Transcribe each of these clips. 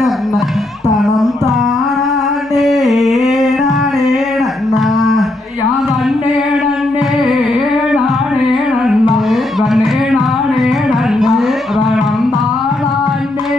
நன்னா தனம் தானே நன்னே நானே நன்னா கண்ணே நன்னா ரணம் தானே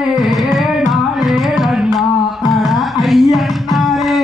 நன்னா அட ஐயன்னாரே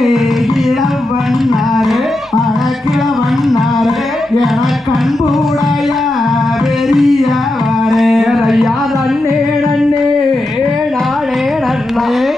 இளவண்ணாரே அட கிழவண்ணாரே என கண்புடைய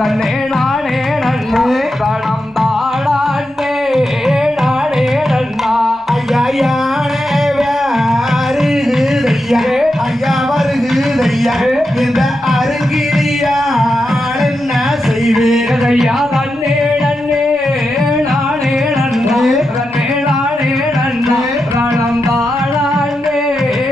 நன்னா கண்ணே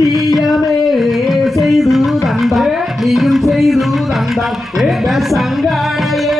சத்தியமே செய்து தந்தாய் நீயும் செய்து தந்தாய் இந்த சங்கானையே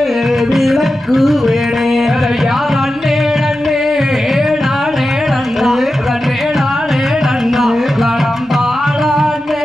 விளக்கு வேணே ஐயா நன்னே நன்னே நானே நன்னா நானே நன்னா தானே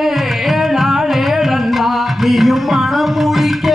நானே நன்னா நீயும் மனம் முடிக்க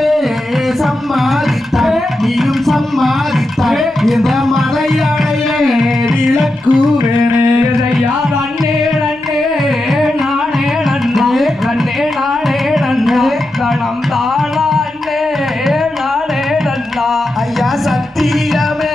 சம்மாதித்தாய். நீயும் சம்மாதித்தாய் சத்தியமே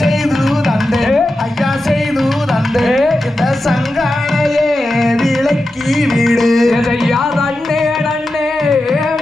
செய்து தந்தே ஐயா செய்து தந்தே இந்த சங்கானையே விளக்கி விடு. எதையா தன்னே நன்னே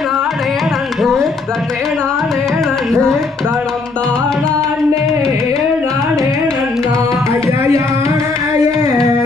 நானே நன்னா தன்னே நானே நன்னா தனம் தானே நானே நன்னா ஐயா யானையே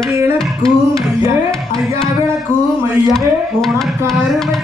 விளக்கும் ஐயா. ஐயா விளக்கும் ஐயா. உனக்கு அருமை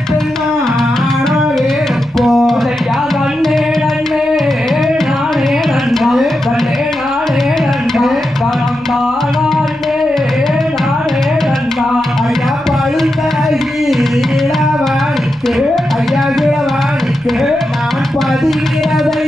இளவாணிக்கு ஐயா இளவாணிக்கு நான் பதிகிறதை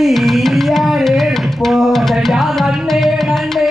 யாரே போ எதையா தன்னே நன்னே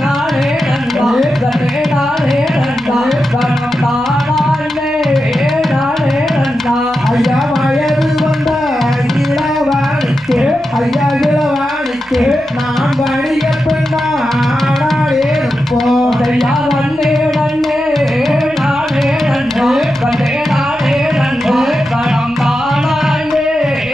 நானே நன்னா தன்னே நானே நன்னா தனம் தானே நானே நன்னா ஐயா வயது வந்த இளவாணிக்கு ஐயா இளவாணிக்கு நான் வணிக பெண்ணானே போ ஐயா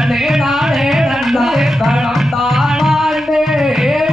கண்ணே நானே நன்னா தனம் தானே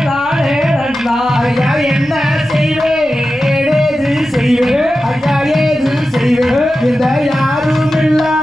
நானே நன்னா ஐயா என்ன செய்வேன் ஏது செய்வேன் ஐயா ஏது செய்வேன் இந்த யாரும் இல்லா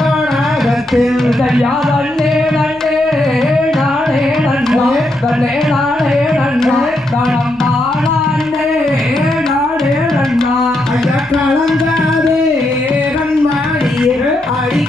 கனகத்தில் ஐயா நன்னே நன்னே நானே நன்னா கண்ணே நானே நன்னா தனம் தானே நானே நன்னா ஐயா கலங்காதே கண்மாடியே அடி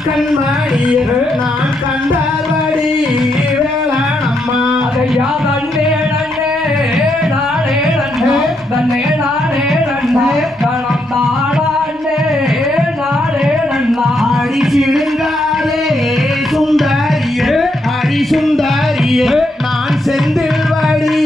சுந்தரியே நான் செந்தில் வடி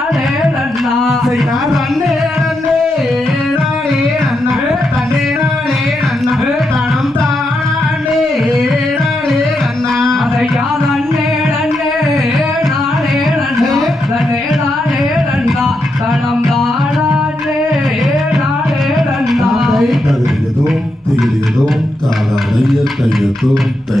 தைரியதும் திகிரியதும் தாளாடைய தையத்தும் தை